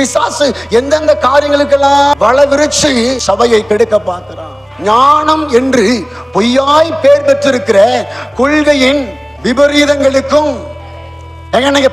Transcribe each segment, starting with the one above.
பிசாசு எந்தெந்த காரியங்களுக்கெல்லாம் வள விரிச்சு சபையை கெடுக்க பார்க்கிறான். ஞானம் என்று பொய்யாய் பேர் பெற்றிருக்கிற கொள்கையின் விபரீதங்களுக்கும்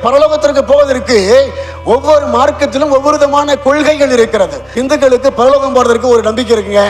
பரலோகத்திற்கு போவதற்கு ஒவ்வொரு மார்க்கத்திலும் ஒவ்வொரு விதமான கொள்கைகள் இருக்கிறது. இந்துக்களுக்கு பரலோகம் போறதற்கு ஒரு நம்பிக்கை இருக்குங்க.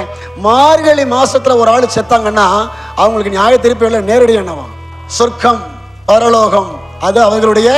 மார்கழி மாசத்துல ஒரு ஆள் செத்தாங்கன்னா அவங்களுக்கு நியாய திருப்பி நேரடி என்னவா சொர்க்கம் பரலோகம் அது அவர்களுடைய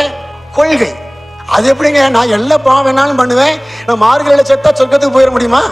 கொள்கை. அது எப்படிங்க? நான் எல்லா பாவம் வேணாலும் பண்ணுவேன். நான் மார்கழியில செத்தா சொர்க்கத்துக்கு போயிட முடியுமா?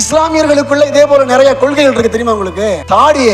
இஸ்லாமியர்களுக்குள்ள இதே போல நிறைய கொள்கைகள் இருக்கு தெரியுமா உங்களுக்கு? தாடிய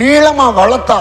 நீளமா வளர்த்தா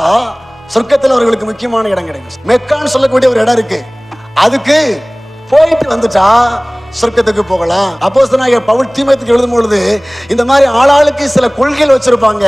சொர்க்கத்தில் அவர்களுக்கு முக்கியமான இடம் கிடைக்கும். மெக்கான்னு சொல்லக்கூடிய ஒரு இடம் இருக்கு. அதுக்கு போயிட்டு வந்துட்டா சொர்க்கத்துக்கு போகலாம். அப்போ பவுல் தீமத்துக்கு எழுதும் பொழுது இந்த மாதிரி ஆளாளுக்கு சில கொள்கைகள் வச்சிருப்பாங்க.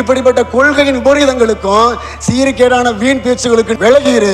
இப்படிப்பட்ட கொள்கையின் விபரீதங்களுக்கும் சீர்கேடான வீண் பேச்சுகளுக்கு விலகிரு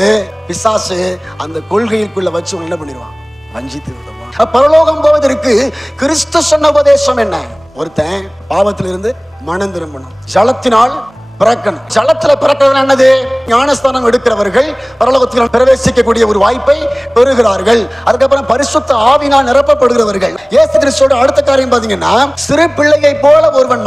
பிசாசு அந்த கொள்கைக்குள்ள வச்சு என்ன பண்ணிடுவான்? வஞ்சித்து விடுவான். பரலோகம் போவதற்கு கிறிஸ்து சொன்ன உபதேசம் என்ன? ஒருத்தன் பாவத்திலிருந்து மனம் திரும்பணும் ஜலத்தினால் பிறக்கணும். ஜலத்துல பிறக்கிறது என்னது? ஞானஸ்தானம் எடுக்கிறவர்கள் பரலோகத்தில் பிரவேசிக்கக்கூடிய ஒரு வாய்ப்பை பெறுகிறார்கள். அதுக்கப்புறம் பரிசுத்த ஆவினால் நிரப்பப்படுகிறவர்கள். இயேசு கிறிஸ்தோட அடுத்த காரியம் பாத்தீங்கன்னா சிறு பிள்ளையை போல ஒருவன்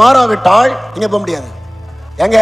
மாறாவிட்டால் இங்க போக முடியாது. எங்க?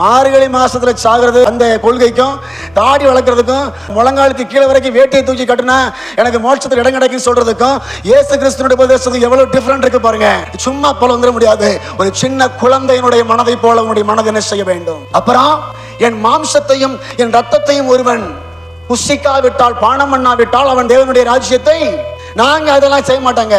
மார்கழி மாசத்துல சாகிறது அந்த கொள்கைக்கும் தாடி வளர்க்கறதுக்கும் முழங்காலுக்கு கீழே வரைக்கும் வேட்டியை தூக்கி கட்டினா எனக்கு மோட்சத்தில் இடம் கிடைக்கும் சொல்றதுக்கும் இயேசு கிறிஸ்துனுடைய உபதேசத்துக்கு எவ்வளவு டிஃபரெண்ட் இருக்கு பாருங்க. சும்மா போல வந்துட முடியாது. ஒரு சின்ன குழந்தையினுடைய மனதை போல உன்னுடைய மனதை என்ன செய்ய வேண்டும்? அப்புறம் என் மாம்சத்தையும் என் ரத்தத்தையும் ஒருவன் புசிக்காவிட்டால் பானம் பண்ணாவிட்டால் அவன் தேவனுடைய ராஜ்யத்தை நாங்க அதெல்லாம் செய்ய மாட்டாங்க.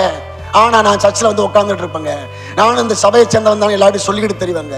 ஆனா நான் சர்ச்சில் வந்து உட்காந்துட்டு இருப்பேங்க. நானும் இந்த சபையை சேர்ந்தவன் தான் எல்லாரும் சொல்லிக்கிட்டு தெரிவாங்க.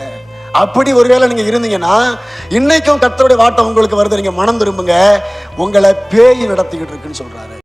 அப்படி ஒருவேளை நீங்க இருந்தீங்கன்னா இன்னைக்கும் கத்தருடைய வாட்டம் உங்களுக்கு வருது. நீங்க மனம் திரும்புங்க. உங்களை பேய் நடத்திக்கிட்டு இருக்குன்னு சொல்றாரு.